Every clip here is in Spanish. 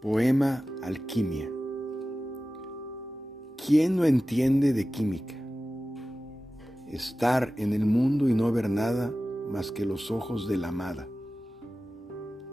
Poema Alquimia. ¿Quién no entiende de química? Estar en el mundo y no ver nada más que los ojos de la amada.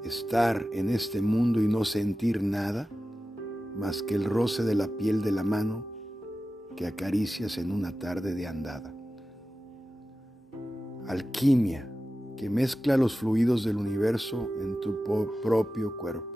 Estar en este mundo y no sentir nada más que el roce de la piel de la mano que acaricias en una tarde de andada. Alquimia que mezcla los fluidos del universo en tu propio cuerpo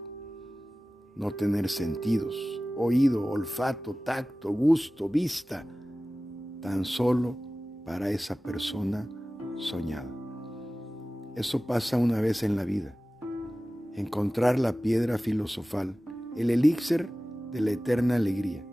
no tener sentidos, oído, olfato, tacto, gusto, vista, tan solo para esa persona soñada. Eso pasa una vez en la vida. Encontrar la piedra filosofal, el elixir de la eterna alegría.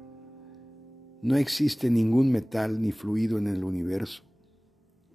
No existe ningún metal ni fluido en el universo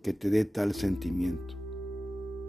que te dé tal sentimiento.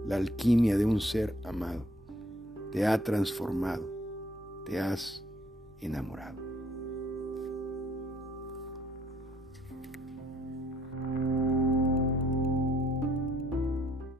La alquimia de un ser amado te ha transformado te has enamorado.